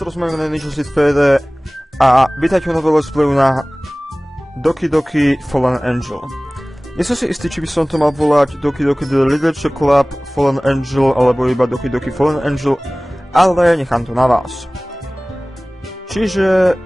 rozmawiany Ninja PD a vítajte u nového let's playu na Doki Doki Fallen Angel. Nie som si istý, či by som to mal volať Doki Doki The Literature Club Fallen Angel alebo iba Doki Doki Fallen Angel, ale nechám to na vás. Čiže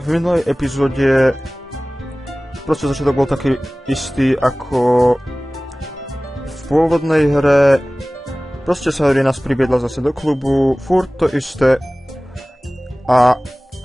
v minulej epizóde proste začiatok bol taký istý ako v pôvodnej hre. Proste sa nás pribiedla zase do klubu, furt to isté, a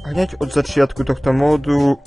hneď od začiatku tohto módu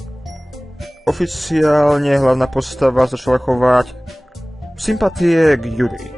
oficiálne hlavná postava začala chovať sympatie k Yuri.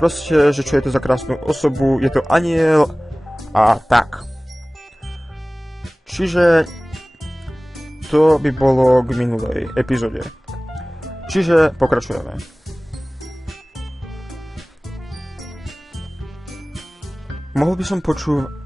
Proste, že čo je to za krásnu osobu, je to aniel a tak. Čiže to by bolo k minulej epizóde. Čiže pokračujeme. Mohol by som počuť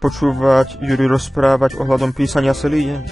počúvať Juri rozprávať ohľadom písania celý deň.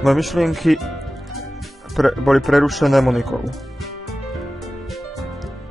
Moje myšlienky pre, boli prerušené Monikou.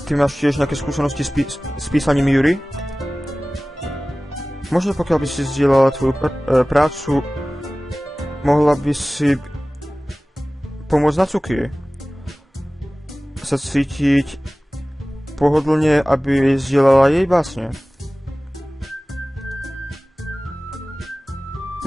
Ty máš tiež nejaké skúsenosti s, pí- s písaním Juri? Možno pokiaľ by si zdieľala tvoju pr- e, prácu, mohla by si pomôcť na cuky. Sa cítiť pohodlne, aby zdieľala jej básne.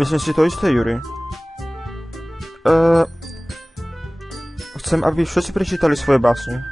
Myslím si to isté, Juri. Uh, chcem, aby všetci prečítali svoje básne.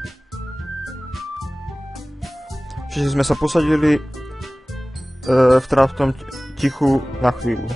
Čiže sme sa posadili uh, v, teda v tom tichu na chvíľu.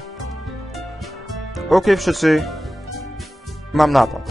OK, všetci, mám nápad.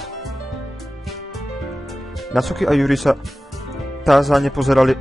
Natsuki a Juri sa tázáne pozerali,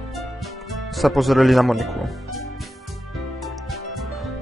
sa pozerali na Moniku.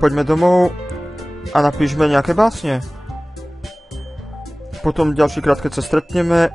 Poďme domov a napíšme nejaké básne. Potom ďalší krát, keď sa stretneme,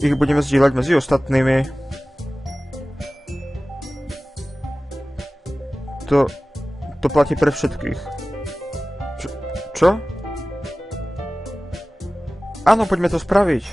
ich budeme zdieľať medzi ostatnými. To, to platí pre všetkých. Čo? Čo? Áno, poďme to spraviť.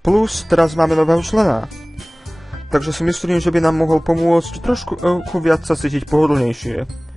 Plus, teraz máme nového člena. Takže si myslím, že by nám mohol pomôcť trošku uh, viac sa cítiť pohodlnejšie.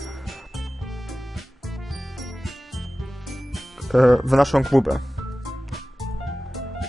E, v našom klube.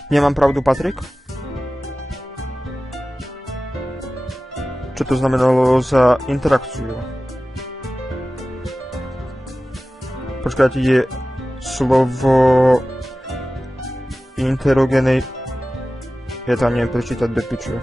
Nemám pravdu, Patrik? Čo to znamenalo za interakciu? Počkajte, je slovo interogenej... Ja tam neviem prečítať do piču.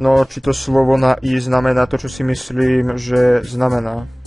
No, či to slovo na i znamená to, čo si myslím, že znamená.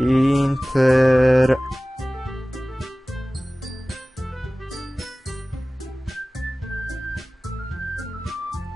Inter...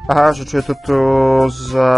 Aha, že čo je toto za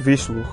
výsluch.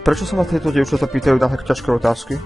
Prečo sa ma tieto dievčatá pýtajú na tak ťažké otázky?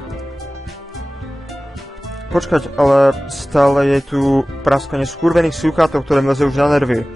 Počkať, ale stále je tu praskanie skurvených sukátov, ktoré mleze už na nervy.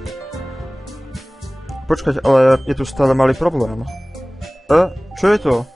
Počkať, ale je tu stále malý problém. E? Čo je to?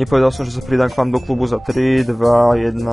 Nepovedal som, že sa pridám k vám do klubu za 3, 2, 1...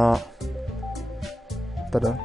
Teda.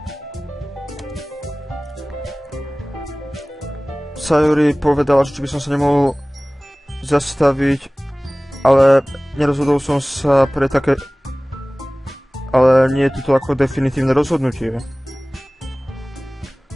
Sayuri povedala, že či by som sa nemohol zastaviť, ale nerozhodol som sa pre také ale nie je to ako definitívne rozhodnutie.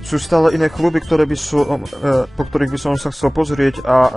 Sú stále iné kluby, ktoré by som, e, po ktorých by som sa chcel pozrieť a e,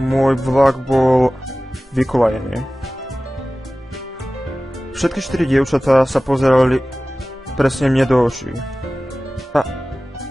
môj vlak bol vykolajený. Všetky štyri dievčatá sa pozerali presne mne do očí. A,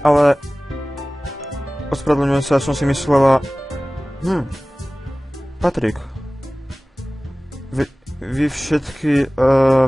ale ospravedlňujem sa, som si myslela, hm, Patrik, vy, všetky... Uh,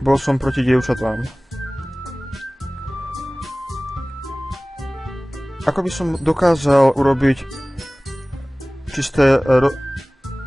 bol som proti dievčatám. Ako by som dokázal urobiť čisté ro-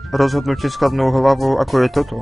rozhodnutie s kladnou hlavou, ako je toto?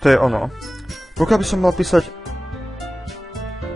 To je ono. Pokiaľ by som mal písať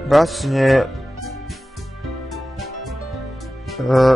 básne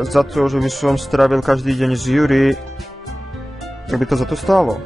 za to, že by som strávil každý deň z tak by to za to stálo.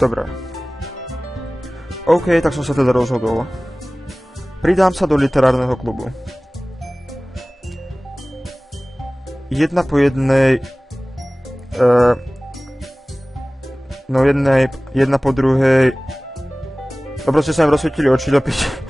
Dobre. OK, tak som sa teda rozhodol. Pridám sa do literárneho klubu. Jedna po jednej... Uh, no jednej, jedna po druhej... No proste sa im rozsvietili oči do piči.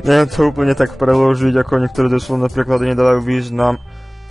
Neviem to úplne tak preložiť, ako niektoré doslovné preklady nedávajú význam.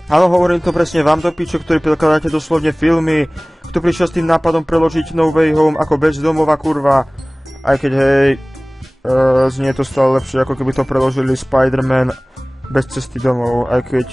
Áno, hovorím to presne vám do pičo, ktorí prekladáte doslovne filmy, kto prišiel s tým nápadom preložiť No Way Home ako bezdomová kurva, aj keď hej, uh, znie to stále lepšie, ako keby to preložili Spider-Man bez cesty domov, aj keď,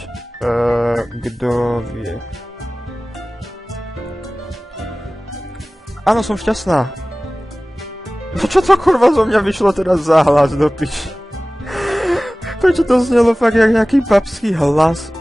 uh, kto vie. Áno, som šťastná. No čo to kurva zo mňa vyšlo teraz za hlas do piči? Prečo to znelo fakt jak nejaký babský hlas?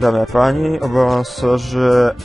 Dámy a páni, obávam sa, že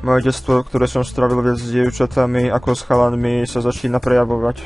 moje detstvo, ktoré som stravil viac s dievčatami ako s chalanmi, sa začína prejavovať.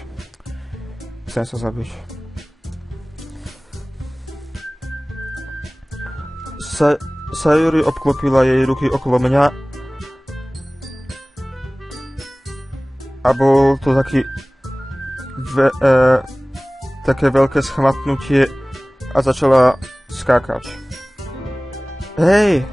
Chcem sa zabiť. Sa, Sayuri obklopila jej ruky okolo mňa a bol to taký ve, e, také veľké schmatnutie a začala skákať. Hej!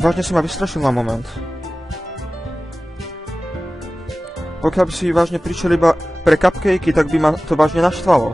Vážne si ma vystrašil na moment. Pokiaľ by si vážne prišiel iba pre cupcakey, tak by ma to vážne naštvalo.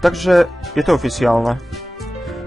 Takže je to oficiálne.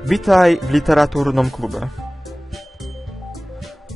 Vítaj v literatúrnom klube.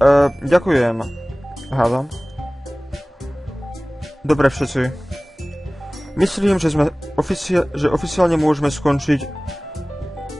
Uh, ďakujem. Hádam. Dobre všetci. Myslím, že, sme oficia- že oficiálne môžeme skončiť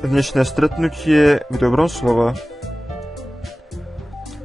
dnešné stretnutie v dobrom slove.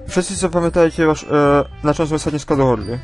Všetci sa pamätajte, vaš, e, na čom sme sa dneska dohodli.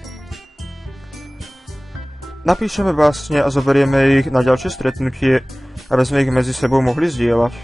Napíšeme básne a zoberieme ich na ďalšie stretnutie, aby sme ich medzi sebou mohli zdieľať.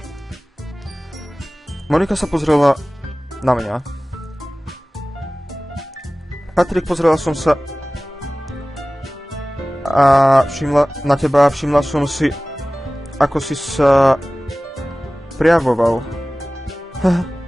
Monika sa pozrela na mňa. Patrik, pozrela som sa a všimla na teba všimla som si, ako si sa prejavoval.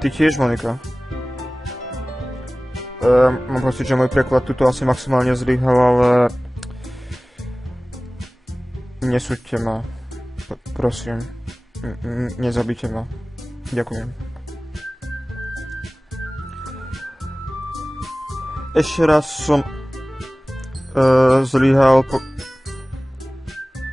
Ty tiež, Monika. Um, mám pocit, že môj preklad tuto asi maximálne zlyhal, ale... Nesúďte ma. P- prosím. N- nezabite ma. Ďakujem. Ešte raz som uh, zlyhal po...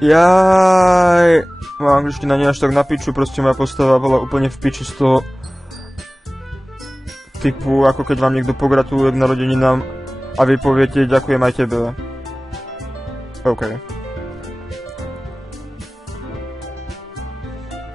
Jaj moja angličtina nie až tak na piču, proste moja postava bola úplne v piči z toho typu, ako keď vám niekto pogratuluje k narodeninám a vy poviete ďakujem aj tebe. OK.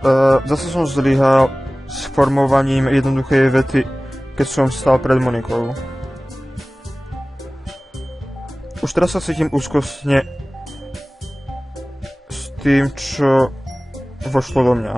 Uh, zase som zlyhal s formovaním jednoduchej vety, keď som stal pred Monikou. Už teraz sa cítim úzkostne s tým, čo vošlo do mňa.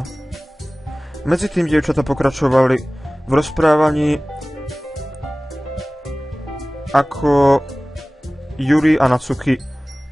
Medzi tým dievčata pokračovali v rozprávaní ako Yuri a Natsuki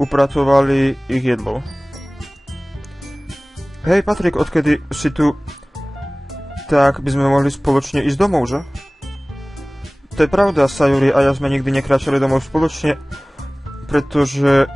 upratovali ich jedlo. Hej Patrik, odkedy si tu, tak by sme mohli spoločne ísť domov, že? To je pravda, Sayuri a ja sme nikdy nekráčali domov spoločne, pretože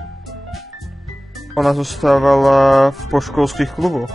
ona zostávala v poškolských kluboch.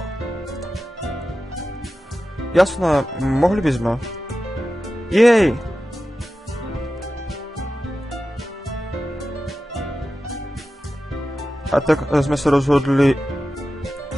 Jasné, mohli by sme. Jej! A tak sme sa rozhodli,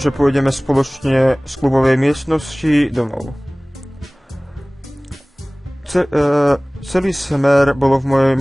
že pôjdeme spoločne z klubovej miestnosti domov. Ce, uh, celý smer bolo v mojej...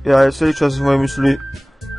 Ja celý čas v mojej mysli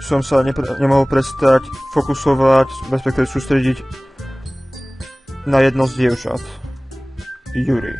som sa nepre, nemohol prestať fokusovať, respektíve sústrediť na jedno z dievčat. Yuri.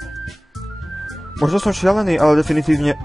Možno som šialený, ale definitívne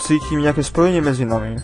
cítim nejaké spojenie medzi nami.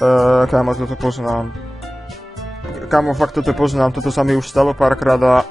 Uh, kámo, toto poznám. Kámo, fakt toto poznám, toto sa mi už stalo párkrát a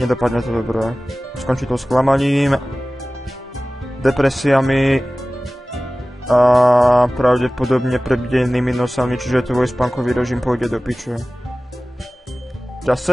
nedopadne to dobre. Skončí to sklamaním, depresiami a pravdepodobne prebdenými nosami, čiže tvoj spankový režim pôjde do piče. Just.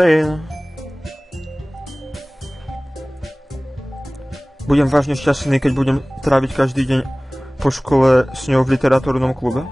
Budem vážne šťastný, keď budem tráviť každý deň po škole s ňou v literatúrnom klube.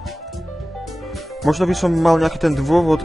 Možno by som mal nejaký ten dôvod,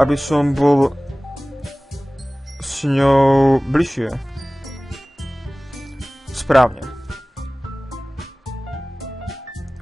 aby som bol s ňou bližšie. Správne.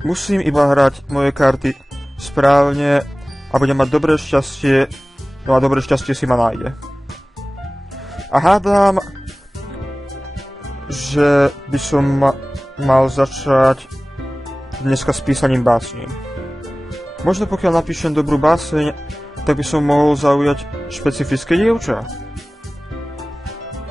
Musím iba hrať moje karty správne a budem mať dobré šťastie, no a dobré šťastie si ma nájde. A hádam, že by som ma, mal začať dneska s písaním básní. Možno pokiaľ napíšem dobrú báseň, tak by som mohol zaujať špecifické dievča.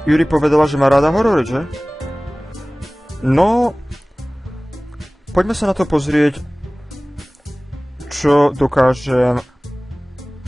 Juri povedala, že má rada horory, že? No, Poďme sa na to pozrieť, čo dokážem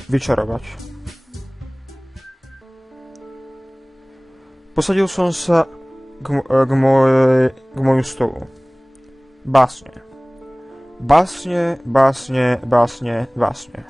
vyčarovať. Posadil som sa k, k, mojej, k moju stolu. Básne. Básne, básne, básne, básne.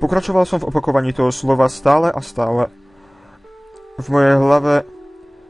Pokračoval som v opakovaní toho slova stále a stále v mojej hlave,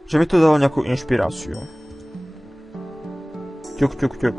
že mi to dalo nejakú inšpiráciu. Ťuk, ťuk, ťuk.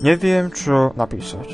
Neviem, čo napísať.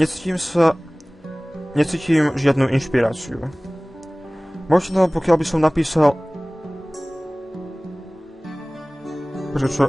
Necítim sa... Necítim žiadnu inšpiráciu. Možno pokiaľ by som napísal... Prečo?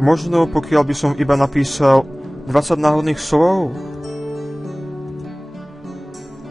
Možno pokiaľ by som iba napísal 20 náhodných slov?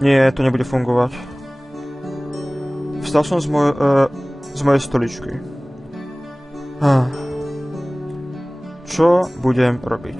Nie, to nebude fungovať. Vstal som z, moj, uh, z mojej stoličky. Čo budem robiť?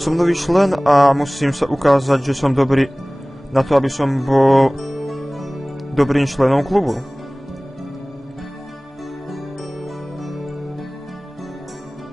Som nový člen a musím sa ukázať, že som dobrý na to, aby som bol dobrým členom klubu.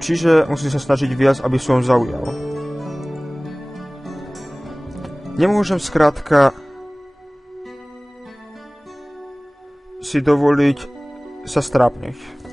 Čiže musím sa snažiť viac, aby som zaujal. Nemôžem skrátka si dovoliť sa strápniť.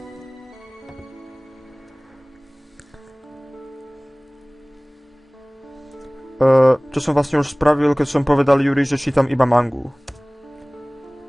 Uh, čo som vlastne už spravil, keď som povedal Juri, že čítam iba mangu.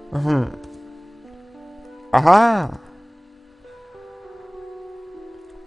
Hm. Aha.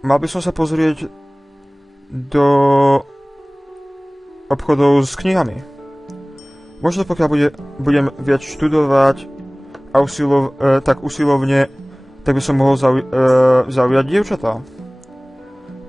Mal by som sa pozrieť do obchodov s knihami. Možno pokiaľ bude, budem viac študovať a usilov, e, tak usilovne, tak by som mohol zauj, e, zaujať dievčatá.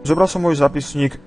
Zobral som môj zapisník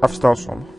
a vstal som.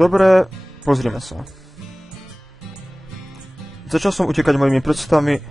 Dobre, pozrime sa. Začal som utekať mojimi predstavami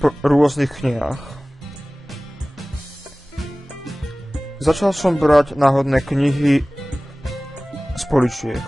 po rôznych knihách. Začal som brať náhodné knihy z poličiek.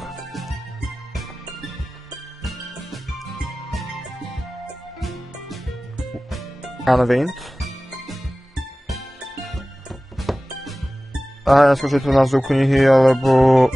Aha, ja som, že to názov knihy, alebo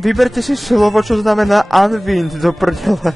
vyberte si slovo, čo znamená unwind do prdele.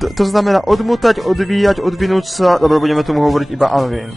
To, to znamená odmutať, odvíjať, odvinúť sa... Dobre, budeme tomu hovoriť iba unwind.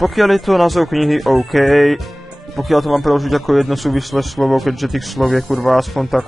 Pokiaľ je to názov knihy, OK. Pokiaľ to mám preložiť ako jedno súvislé slovo, keďže tých slov je kurva aspoň tak...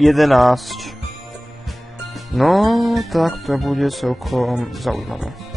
Jedenáct. No, tak to bude celkom zaujímavé.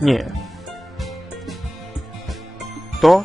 Nie. To?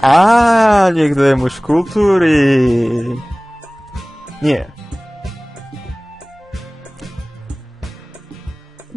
Á, niekto je muž kultúry. Nie.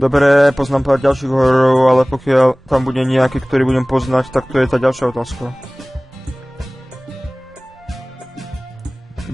Dobre, poznám pár ďalších hororov, ale pokiaľ tam bude nejaký, ktorý budem poznať, tak to je tá ďalšia otázka.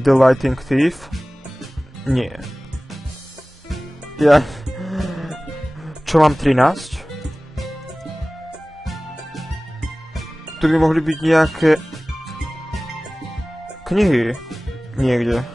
The Lighting Thief? Nie. Ja... Čo mám 13? Tu by mohli byť nejaké knihy niekde.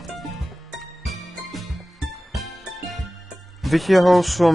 Vytiahol som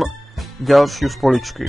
ďalšiu z poličky.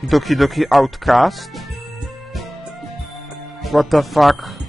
Doki Doki Outcast. What the fuck?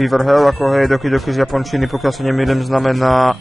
Vyvrhel ako hej, Doki Doki z Japončiny, pokiaľ sa nemýlim, znamená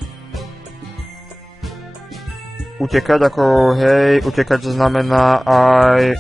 utekať, ako hej, utekať znamená aj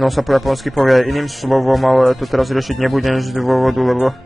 no sa po japonsky povie aj iným slovom, ale to teraz riešiť nebudem z dôvodu, lebo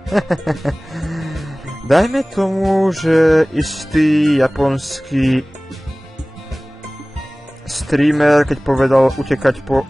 dajme tomu, že istý japonský streamer, keď povedal utekať po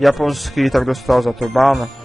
japonsky, tak dostal za to ban.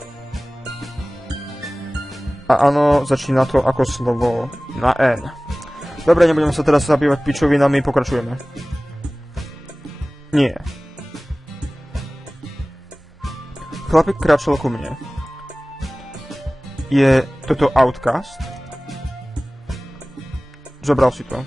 A áno, začína to ako slovo na N. Dobre, nebudeme sa teraz zabývať pičovinami, pokračujeme. Nie. Chlapík kráčal ku mne. Je toto Outcast? Zobral si to.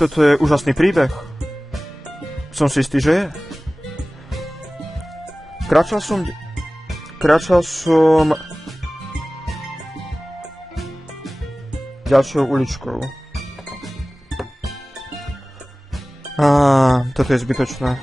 Toto je úžasný príbeh. Som si istý, že je. Kráčal som... Kráčal som ďalšou uličkou. Á, toto je zbytočné.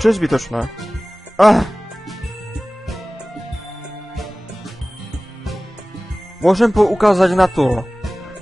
Čo je zbytočné? Á! Môžem poukázať na to,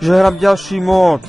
že hrám ďalší mód,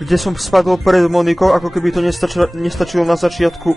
kde som spadol pred Monikou, ako keby to nestačilo, nestačilo na začiatku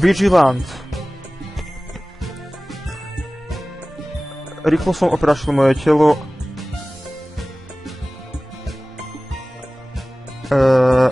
Vigilant. Rýchlo som oprašil moje telo uh,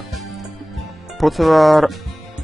potvár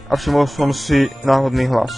a všimol som si náhodný hlas.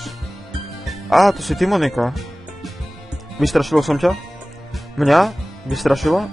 Á, to si ty, Monika. Vystrašilo som ťa? Mňa? Vystrašila?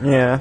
Nie.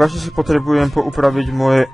Vážne si potrebujem poupraviť moje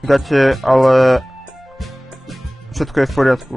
gate, ale všetko je v poriadku.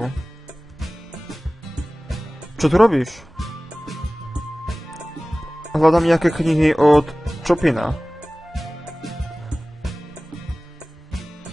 Čo tu robíš? Hľadám nejaké knihy od Chopina.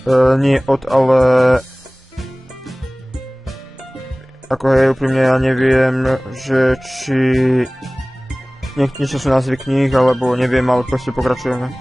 E, nie od, ale... Ako je úprimne, ja neviem, že či... Niek- niečo sú názvy kníh, alebo neviem, ale proste pokračujeme.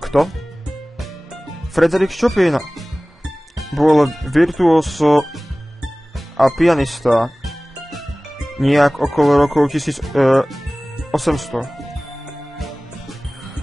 Kto? Frederik Chopin bol virtuoso a pianista nejak okolo rokov 1000, e, 800.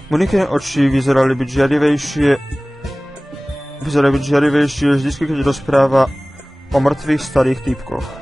Monike oči vyzerali byť žiarivejšie, vyzerali byť žiarivejšie vždy, keď rozpráva o mŕtvych starých týpkoch. E,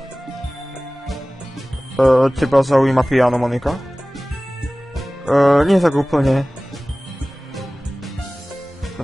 teba zaujíma piano, Monika? E, nie tak úplne.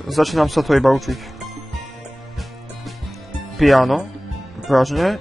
Začínam sa to iba učiť. Piano? Vážne?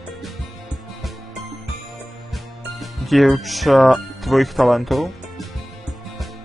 Dievča tvojich talentov?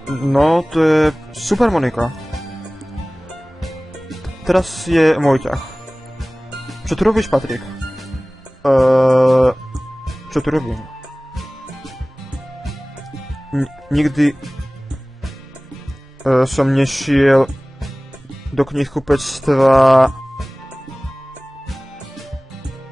No, to je super, Monika. Teraz je môj ťah. Čo tu robíš, Patrik? Uh, čo tu robím? N- nikdy uh, som nešiel do knihkupectva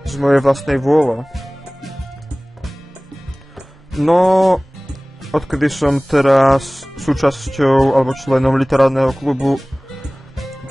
z mojej vlastnej vôle. No, odkedy som teraz súčasťou alebo členom literárneho klubu,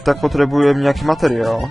tak potrebujem nejaký materiál.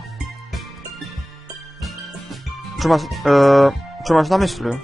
Čo, má, e, čo máš na mysli?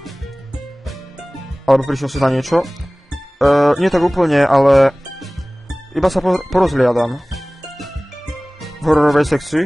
Alebo prišiel si na niečo? E, nie tak úplne, ale iba sa por- porozliadam. V hororovej sekcii?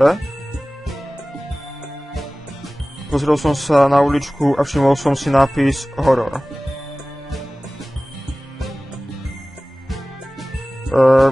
E? Pozrel som sa na uličku a všimol som si nápis horor. Uh,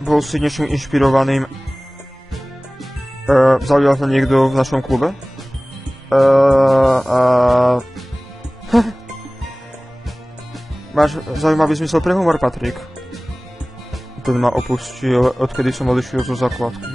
bol si niečím inšpirovaným? Uh, zaujímal sa niekto v našom klube? Uh, uh, Máš zaujímavý zmysel pre humor, Patrik? Ten ma opustil, odkedy som odišiel zo základky.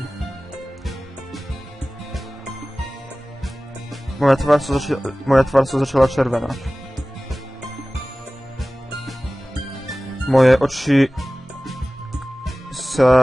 Moja tvár sa, zači- moja tvár sa začala červenať. moje oči sa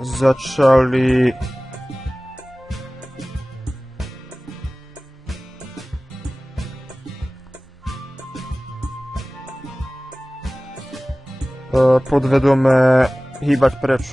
začali e, podvedome hýbať preč.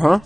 Ha?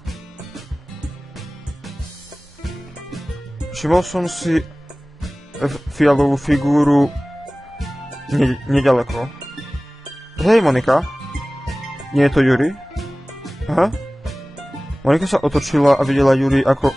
Všimol som si fialovú figúru ne nedaleko. Hej, Monika. Nie je to Juri? Aha. Monika sa otočila a videla Juri ako e,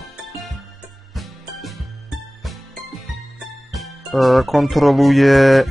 kontroluje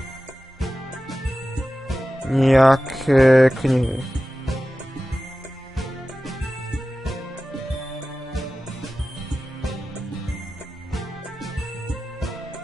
nejaké knihy.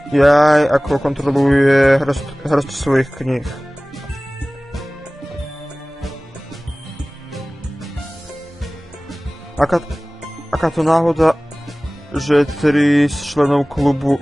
Jaj, ako kontroluje hrst, hrst svojich kníh. Aká, aká to náhoda, že tri z členov klubu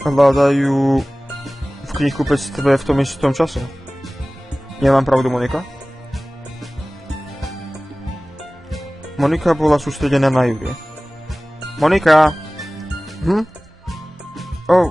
hľadajú v knihkupectve v tom istom čase? Nemám pravdu, Monika? Monika bola sústredená na Julie. Monika! Hm? Oh.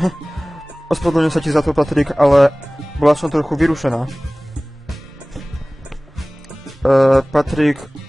Ospravedlňujem sa ti za to, Patrik, ale bola som trochu vyrušená. Uh, Patrik,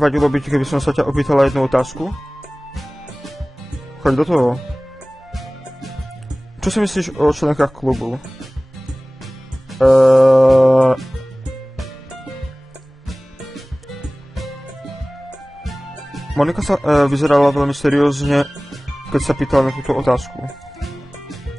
by ti, keby som sa ťa opýtala jednu otázku? Choď do toho. Čo si myslíš o členkách klubu? Uh, Monika sa uh, vyzerala veľmi seriózne, keď sa pýtala na túto otázku.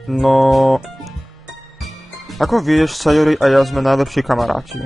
No... Ako vieš, Sayori a ja sme najlepší kamaráti.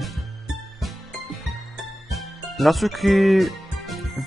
Natsuki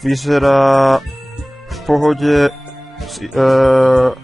vyzerá v pohode s, uh,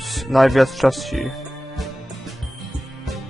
s najviac častí.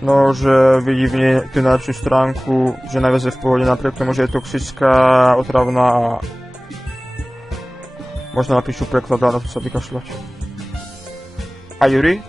No, že vidí v nej tú najlepšiu stránku, že najviac je v pohode napriek tomu, že je toxická, otravná a možno napíšu preklad a na to sa vykašľať. A Yuri?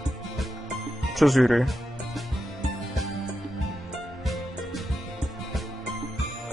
Čo z Yuri?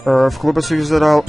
E, v klube si vyzeral, e,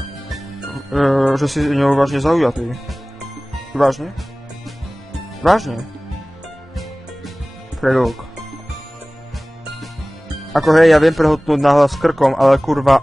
že si ňou vážne zaujatý. Vážne? Vážne? Predok. Ako hej, ja viem prehotnúť nahlas krkom, ale kurva,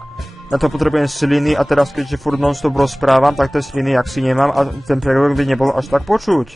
na to potrebujem sliny a teraz keďže furt non-stop rozprávam, tak tie sliny jak si nemám a ten prerok by nebol až tak počuť.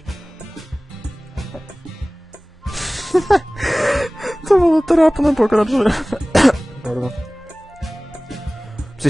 to bolo trápne pokračuje. si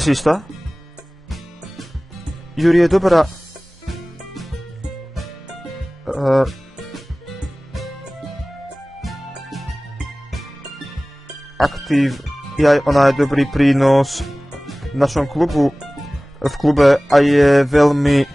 si istá? Juri je dobrá. Uh, aktív, aj ona je dobrý prínos v našom klubu, v klube a je veľmi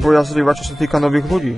bojazlivá, čo sa týka nových ľudí.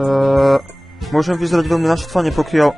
Uh, môžem vyzerať veľmi naštvane, pokiaľ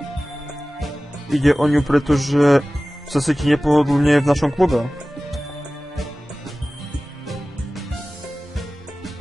ide o ňu, pretože sa cíti nepohodlne v našom klube.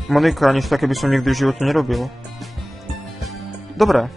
Monika, nič také by som nikdy v živote nerobil. Dobre.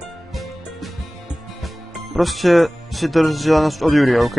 Proste si drž vzdialenosť od Júria, OK?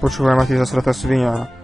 Počúvaj ma, ty zasratá svinia.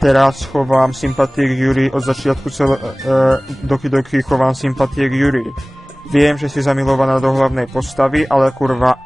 Teraz chovám sympatie k Júri od začiatku celé... E, doky doky chovám sympatie k Júri. Viem, že si zamilovaná do hlavnej postavy, ale kurva,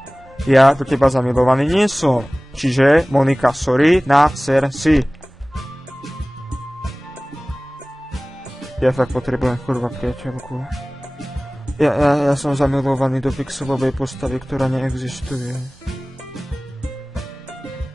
ja do teba zamilovaný nie som. Čiže, Monika, sorry, na ser si. Ja fakt potrebujem kurva priateľku. Ja, ja, ja som zamilovaný do pixelovej postavy, ktorá neexistuje.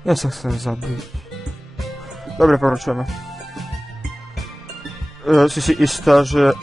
Ja sa chcem zabiť. Dobre, poročujeme. E, si si istá, že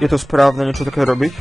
je to správne niečo také robiť.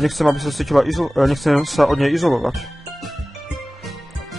Nechcem, aby sa cítila izol- e, nechcem sa od nej izolovať.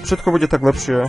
Všetko bude tak lepšie.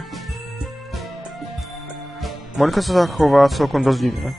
Monika sa zachová celkom dosť divne.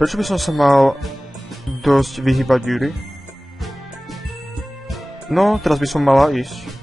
Prečo by som sa mal dosť vyhýbať Juri? No, teraz by som mala ísť.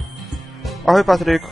Ahoj Patrik.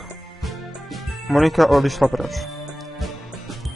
Monika odišla preč.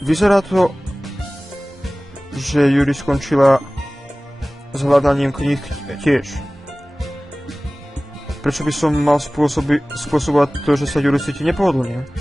Vyzerá to že Juri skončila s hľadaním kníh tiež. Prečo by som mal spôsoby, spôsobovať to, že sa Juri cíti nepohodlne?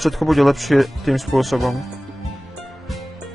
Všetko bude lepšie tým spôsobom.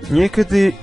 Niekedy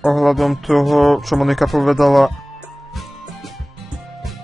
ohľadom toho, čo Monika povedala,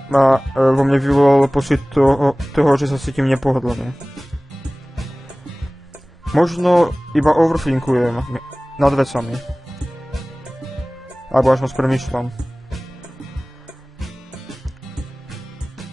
ma e, vo mne vyvolalo pocit toho, toho, že sa cítim nepohodlne. Možno iba overthinkujem nad vecami. Alebo až moc premýšľam.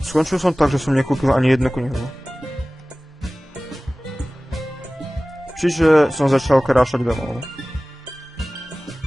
Skončil som tak, že som nekúpil ani jednu knihu. Čiže som začal krášať domov.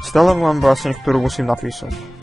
Stále mám vlastne, ktorú musím napísať.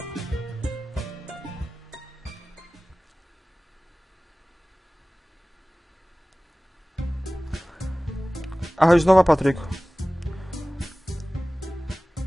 Ahoj znova, Patrik.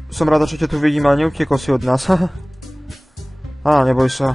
Som rada, že ťa tu vidím, ale neutiekol si od nás. Á, neboj sa.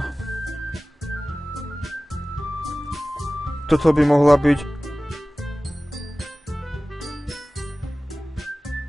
Toto by mohla byť...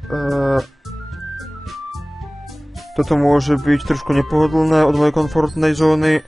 Uh, toto môže byť trošku nepohodlné od mojej komfortnej zóny,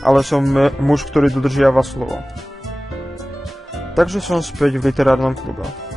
ale som muž, ktorý dodržiava slovo. Takže som späť v literárnom klube.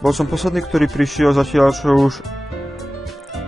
Bol som posledný, ktorý prišiel zatiaľ, čo už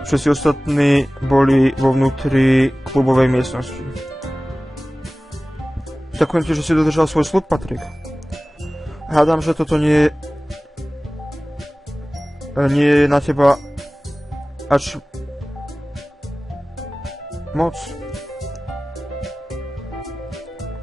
všetci ostatní boli vo vnútri klubovej miestnosti. Ďakujem ti, že si dodržal svoj slub, Patrik. Hádam, že toto nie, nie je na teba až moc.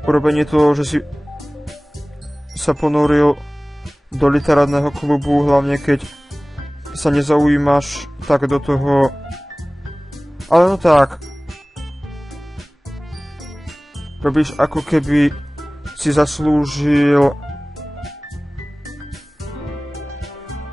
Urobenie toho, že si sa ponoril do literárneho klubu, hlavne keď sa nezaujímaš tak do toho... Ale no tak. Robíš ako keby si zaslúžil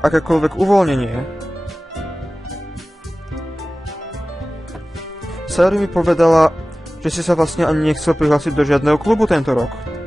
akékoľvek uvoľnenie. Sari mi povedala, že si sa vlastne ani nechcel prihlásiť do žiadneho klubu tento rok.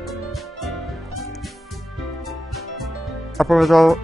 A povedal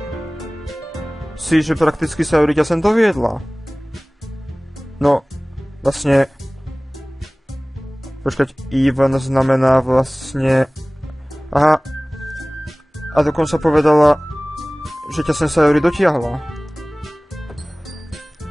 si, že prakticky sa Eurita sem doviedla. No, vlastne... Počkať, even znamená vlastne... Aha. A dokonca povedala, že ťa sem sa Euri dotiahla.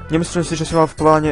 Nemyslím si, že si mal v pláne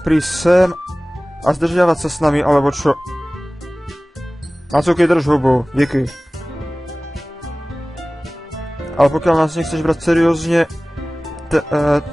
prísť sem a zdržiavať sa s nami, alebo čo? Na co keď drž hubu, díky. Ale pokiaľ nás nechceš brať seriózne, t- uh,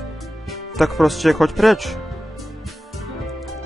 tak proste choď preč.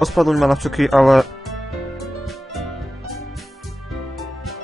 Ospadluň ma na cuky, ale...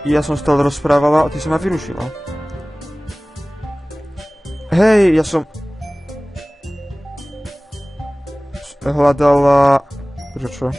Ja som stále rozprávala a ty sa ma vyrušila. Hej, ja som... Hľadala... Prečo?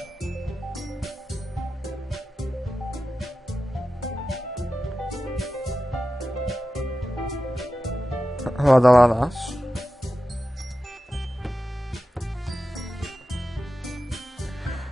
Hľadala nás.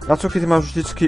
Nacoky, ty máš vždycky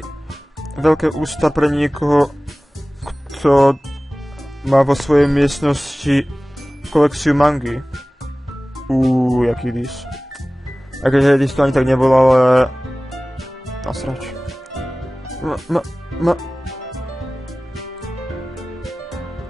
veľké ústa pre niekoho, kto má vo svojej miestnosti kolekciu mangy. Uuu, jaký dis. A keď dis to ani tak nebolo, ale... Nasrač. Ma, ma, ma...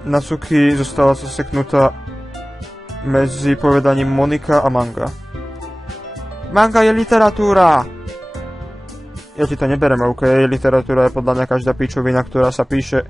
Natsuki zostala zaseknutá medzi povedaním Monika a manga. Manga je literatúra! Ja ti to neberem, OK? Literatúra je podľa mňa každá píčovina, ktorá sa píše.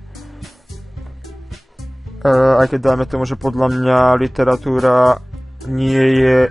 Uh, aj keď dáme tomu, že podľa mňa literatúra nie je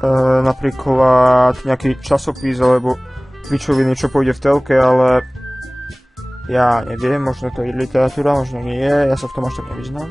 uh, napríklad nejaký časopis alebo pičoviny, čo pôjde v telke, ale ja neviem, možno to je literatúra, možno nie, ja sa v tom až tak nevyznám.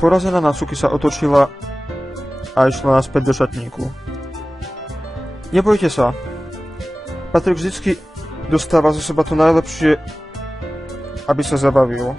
Porazená Natsuki sa otočila a išla naspäť do šatníku. Nebojte sa. Patrik vždycky dostáva zo seba to najlepšie, aby sa zabavil.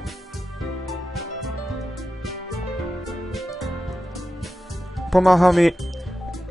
Pomáha mi,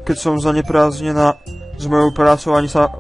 keď som zaneprázdnená s mojou prácou, ani sa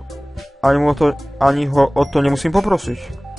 ani, mu to, ani ho o to nemusím poprosiť.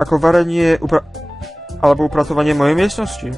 ako varenie upra- alebo upratovanie mojej miestnosti.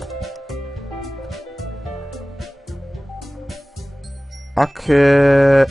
Aké...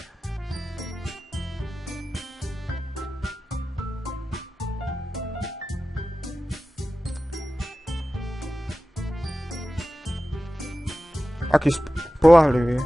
Aký spolahlivý.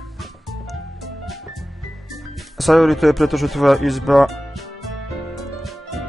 Sayori to je preto, že tvoja izba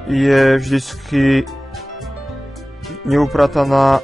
je vždycky neuprataná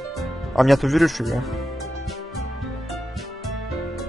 a mňa to vyrušuje.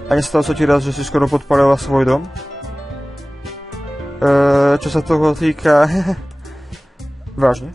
A nestalo sa ti raz, že si skoro podpalila svoj dom? Eee, čo sa toho týka... Vážne?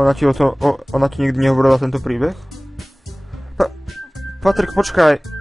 Ona ti, o to, o, ona ti nikdy nehovorila tento príbeh? Pa, Patrik, počkaj.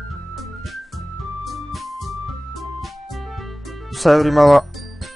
Sayori mala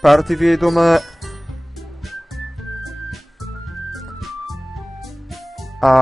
party v jej dome a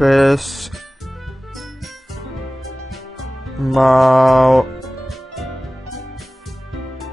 pes mal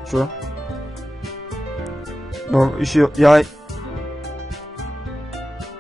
čo? No, išiel, ja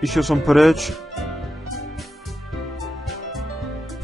išiel som preč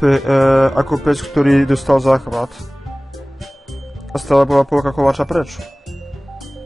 pe, e, ako pes, ktorý dostal záchvat. A stále bola polka koláča preč.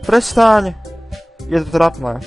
Prestaň! Je to.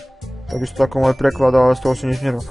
Takisto ako môj preklad, ale z toho si nič nerob.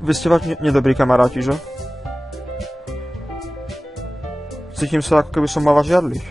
Vy ste fakt ne- nedobrí kamaráti, že? Cítim sa, ako keby som mala žiadlich.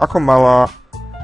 Ako malá.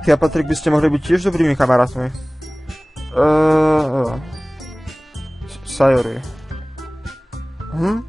Ty a Patrik by ste mohli byť tiež dobrými kamarátmi. Uh, Sayori. Hm?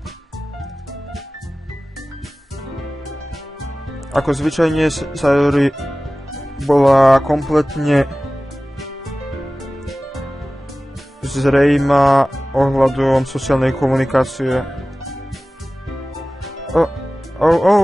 Ako zvyčajne Sayori bola kompletne zrejma ohľadom sociálnej komunikácie. O, o, o,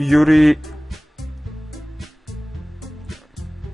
Juri,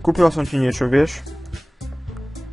kúpila som ti niečo, vieš?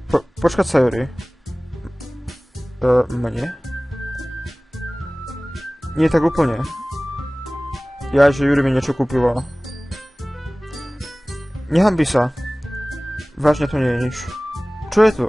Po, počkať sa, Juri. E, mne? Nie tak úplne. Ja, že Juri mi niečo kúpila. Nehambi sa. Vážne to nie je nič. Čo je to?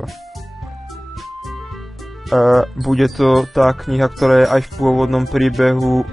Uh, bude to tá kniha, ktorá je aj v pôvodnom príbehu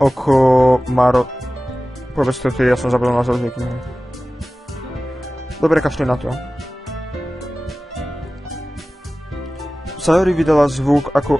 oko Maro... Povedz to ja som zabudol tej knihy. Dobre, kašli na to. Sayori vydala zvuk ako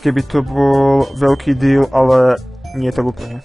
keby to bol veľký deal, ale nie je to úplne.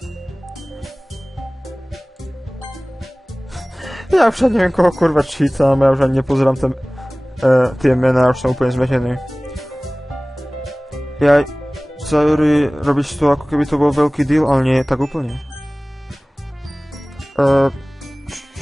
Ja už neviem, koho kurva čítam, ja už ani nepozerám ten, uh, tie mená, už som úplne zmetený. Ja Sayori, robíš to ako keby to bol veľký deal, ale nie tak úplne. Uh,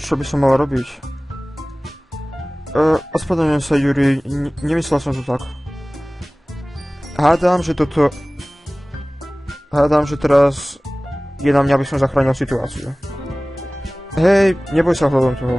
čo by som mal robiť? Uh, ospravedlňujem sa, Juri, nemyslel som to tak. Hádam, že toto... Hádam, že teraz je na mňa, aby som zachránil situáciu. Hej, neboj sa hľadom toho.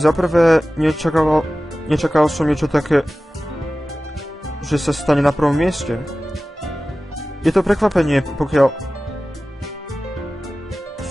Za prvé, nečakal, nečakal som niečo také, že sa stane na prvom mieste. Je to prekvapenie, pokiaľ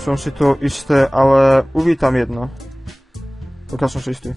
som si to isté, ale uvítam jedno. Pokiaľ som si istý.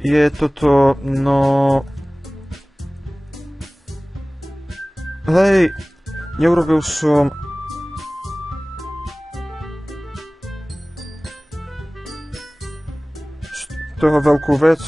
Je toto, no... Hej, neurobil som z toho veľkú vec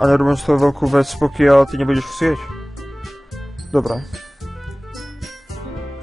a nerobím z toho veľkú vec, pokiaľ ty nebudeš chcieť. Dobre.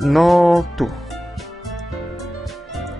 No, tu.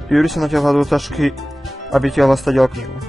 Juri sa natiahla do tašky a vytiahla stadiaľ knihu.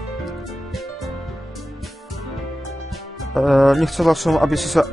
Nechcela som, aby si sa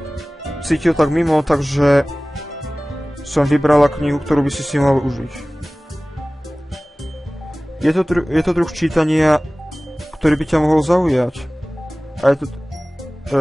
cítil tak mimo, takže som vybrala knihu, ktorú by si si mohol užiť. Je to, je to druh čítania, ktorý by ťa mohol zaujať. A je to, e,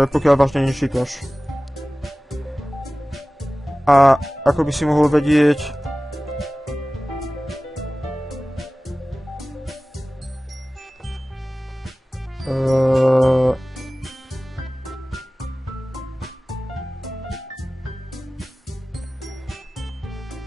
pokiaľ vážne nečítaš. A ako by si mohol vedieť,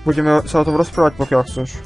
Budeme sa o tom rozprávať, pokiaľ chceš.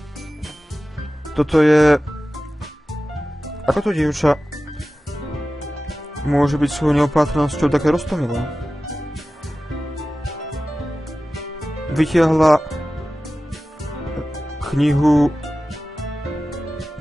Toto je... Ako to dievča môže byť svojou neopatrnosťou také roztomilé? Vytiahla knihu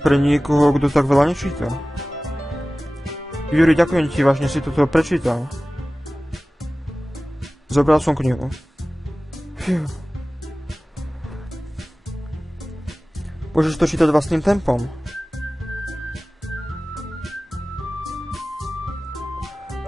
pre niekoho, kto tak veľa nečíta. Juri, ďakujem ti, vážne si toto prečítal. Zobral som knihu. Fiu. Môžeš to čítať vlastným tempom.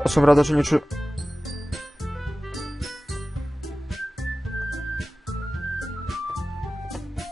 A som rada, že niečo...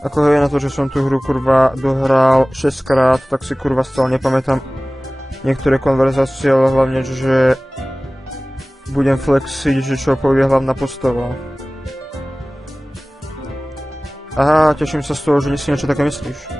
Ako je na to, že som tú hru kurva dohral 6 krát, tak si kurva stále nepamätám niektoré konverzácie, ale hlavne, že budem flexiť, že čo povie hlavná postava. Aha, teším sa z toho, že si niečo také myslíš.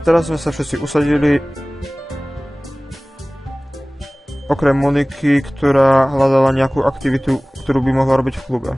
Teraz sme sa všetci usadili. Okrem Moniky, ktorá hľadala nejakú aktivitu, ktorú by mohla robiť v klube.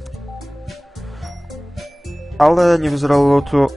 Ale nevyzeralo to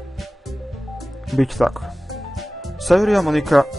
byť tak. Sayuri a Monika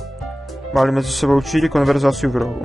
mali medzi sebou číri konverzáciu v rohu.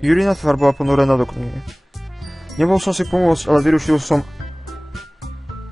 Jurina tvár bola ponorená do knihy. Nemohol som si pomôcť, ale vyrušil som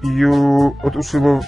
ju od usilov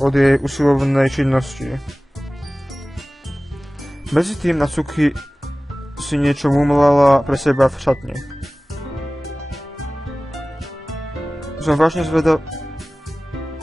od jej usilovnej činnosti. Medzi tým Natsuki si niečo mumlala pre seba v šatni. Som vážne zvedav...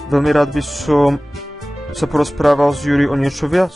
Veľmi rád by som sa porozprával s Yuri o niečo viac.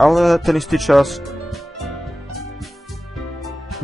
Ale ten istý čas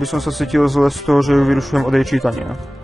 by som sa cítil zle z toho, že ju vyrušujem od jej čítania.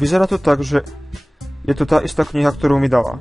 Vyzerá to tak, že je to tá istá kniha, ktorú mi dala.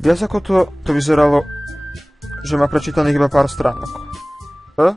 Viac ako to, to vyzeralo, že má prečítaných iba pár stránok. E?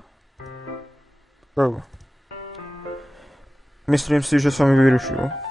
Oh. Myslím si, že som ju vyrušil.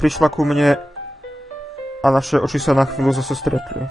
prišla ku mne a naše oči sa na chvíľu zase stretli.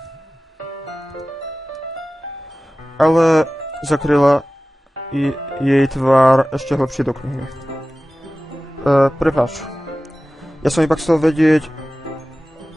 Ale zakryla jej tvár ešte hlbšie do knihy. E, prepáč. Ja som iba chcel vedieť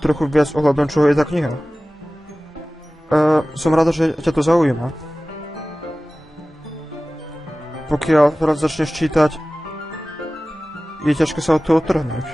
trochu viac ohľadom, čo je tá kniha. E, som rada, že ťa to zaujíma. Pokiaľ teraz začneš čítať, je ťažké sa od toho odtrhnúť.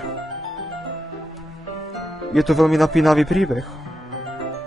Je to veľmi napínavý príbeh.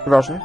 Vážne?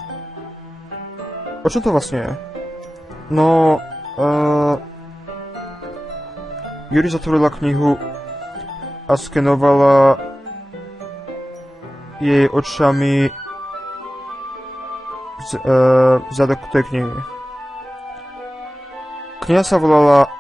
O čom to vlastne je? No, Uh, Juri zatvorila knihu a skenovala jej očami z, uh, zadok tej knihy. Kniha sa volala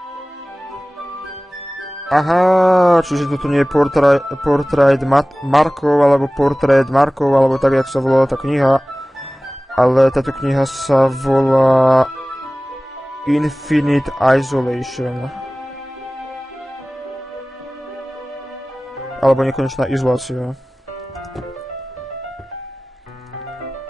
Aha, čiže toto nie je portrait, portrait Markov, alebo portrét Markov, alebo tak, jak sa volala tá kniha. Ale táto kniha sa volá Infinite Isolation. Alebo nekonečná izolácia.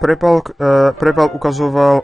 Prepal, uh, Prepal ukazoval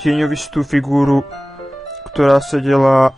tieňovistú figúru, ktorá sedela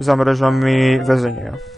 za mrežami väzenia.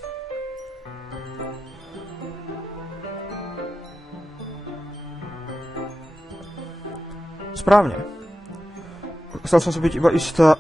Správne. Chcel som sa byť iba istá,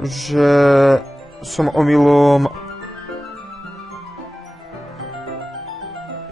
že som omylom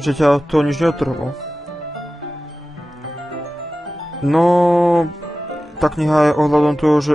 že ťa to nič neotrhlo. No, tá kniha je ohľadom toho, že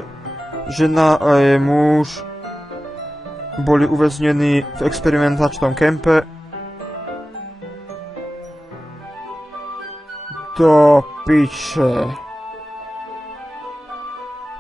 žena a jej muž boli uväznení v experimentačnom kempe do piče.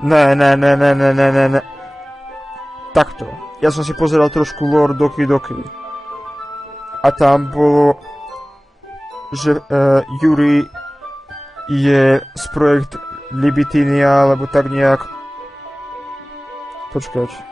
Ne, ne, ne, ne, ne, ne, ne, ne. Takto. Ja som si pozeral trošku lore Doki Doki. A tam bolo, že uh, Yuri je z projekt Libitinia, alebo tak nejak... Počkať.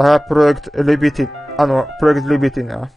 Aha, projekt Liberty. Áno, projekt Libitina.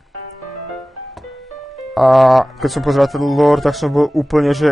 A keď som pozeral ten lore, tak som bol úplne, že...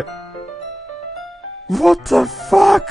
What the fuck?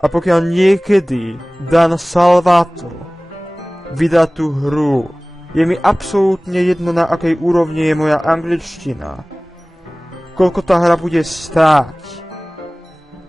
A pokiaľ niekedy Dan Salvato vydá tú hru, je mi absolútne jedno na akej úrovni je moja angličtina. Koľko tá hra bude stáť.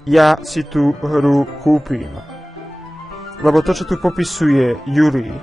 Ja si tú hru kúpim. Lebo to, čo tu popisuje Yuri,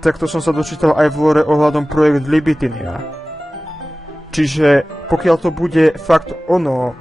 tak to som sa dočítal aj v lore ohľadom projekt Libitinia. Čiže pokiaľ to bude fakt ono,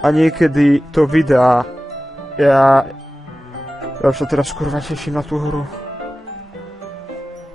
a niekedy to vydá. Ja... Ja sa teraz kurva teším na tú hru.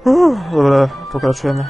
Uh, dobre, pokračujeme.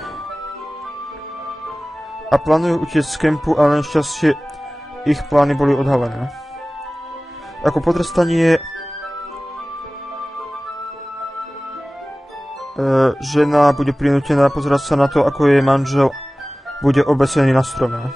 A plánujú utiecť z kempu, ale nešťastie ich plány boli odhalené. Ako potrestanie žena bude prinútená pozerať sa na to, ako jej manžel bude obesený na strome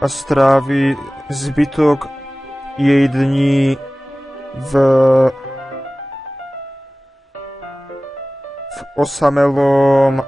a strávi zbytok jej dní v, v osamelom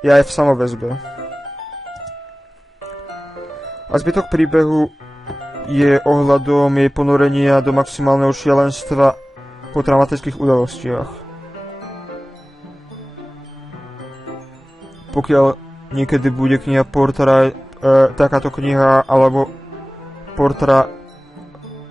ja aj v samovezbe. A zbytok príbehu je ohľadom jej ponorenia do maximálneho šialenstva po traumatických udalostiach. Pokiaľ niekedy bude kniha Portera, e, takáto kniha, alebo Portera,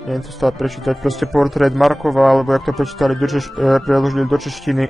neviem to stále prečítať, proste portrét Markova, alebo jak to prečítali, češ, e, preložili do češtiny.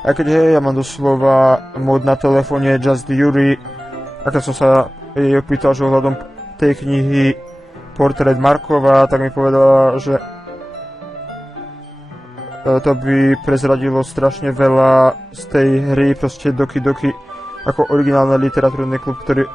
A keď hej, ja mám doslova mod na telefóne Just Yuri, a keď som sa jej opýtal, že ohľadom tej knihy Portrét Markova, tak mi povedala, že e, to by prezradilo strašne veľa z tej hry, proste doky doky ako originálny literatúrny klub, ktorý, e,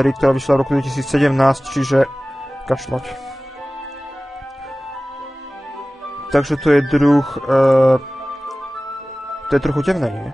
hry, ktorá vyšla v roku 2017, čiže kašľať. Takže to je druh... E, to je trochu temné, nie?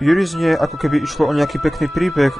Yuri znie, ako keby išlo o nejaký pekný príbeh,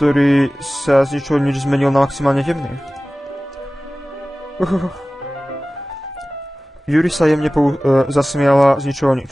ktorý sa z ničoho nič zmenil na maximálne temný. Uh. Juri sa jemne pou, e, zasmiala z ničoho nič.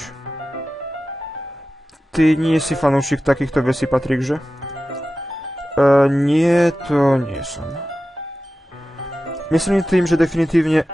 Ty nie si fanúšik takýchto vecí, Patrik, že? E, nie, to nie som. Myslím tým, že definitívne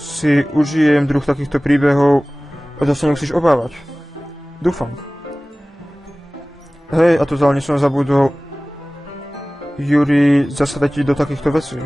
si užijem druh takýchto príbehov a to sa nemusíš obávať. Dúfam. Hej, a to zále som zabudol Juri zasadať do takýchto vecí.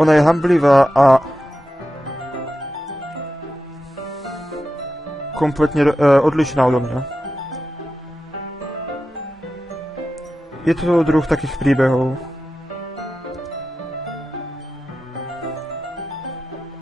Ona je hamblivá a kompletne uh, odlišná odo mňa. Je to druh takých príbehov.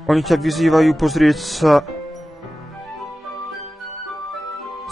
Oni ťa vyzývajú pozrieť sa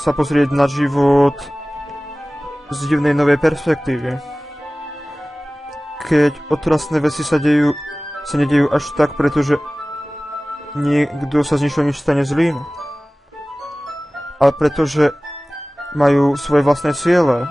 sa pozrieť na život z divnej novej perspektívy. Keď otrasné veci sa dejú sa nedejú až tak, pretože niekto sa z ničoho nič stane zlým. Ale pretože majú svoje vlastné ciele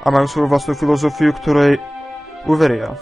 a majú svoju vlastnú filozofiu, ktorej uveria.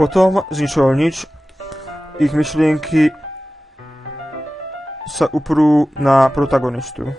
Potom z ničoho nič ich myšlienky sa uprú na protagonistu.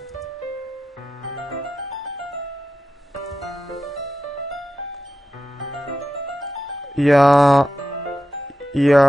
Ja... Ja...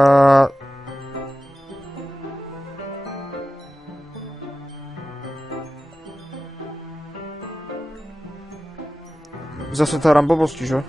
Zase táram blbosti, že?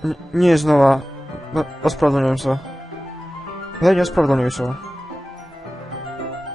N- nie znova. Ospravedlňujem sa. Hej, nespravedlňuj sa.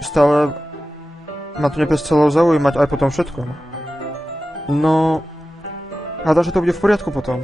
Stále ma to neprestalo zaujímať aj po tom všetkom. No... Hádam, že to bude v poriadku potom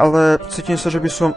ale cítim sa, že by som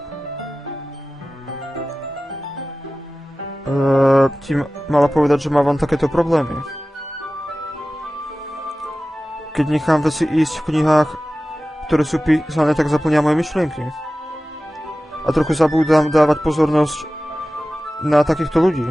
uh, tým mala povedať, že mám takéto problémy. Keď nechám veci ísť v knihách, ktoré sú písané, tak zaplňa moje myšlienky. A trochu zabúdam dávať pozornosť na takýchto ľudí.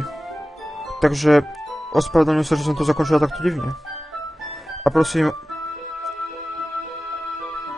Takže ospravedlňujem sa, že som to zakončila takto divne. A prosím,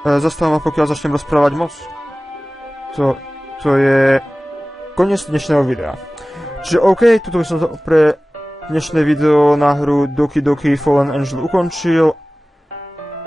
e, zastav ma, pokiaľ začnem rozprávať moc. To, to je koniec dnešného videa. Čiže OK, tuto by som to pre dnešné video na hru Doki Doki Fallen Angel ukončil.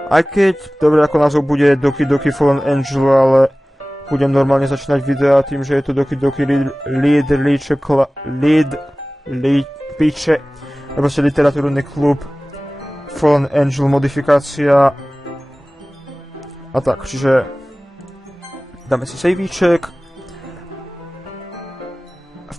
Aj keď, dobre ako názov bude Doki Doki Fallen Angel, ale budem normálne začínať videa tým, že je to Doki Doki Lead Lead Lead Lead Piče proste literatúrny klub Fallen Angel modifikácia a tak, čiže dáme si saveíček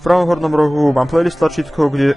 v pravom hornom rohu mám playlist tlačítko, kde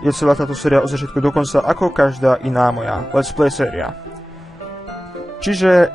je celá táto séria od začiatku do konca ako každá iná moja Let's Play séria. Čiže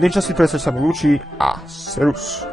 Ninja si presne sa mi lúči a serus.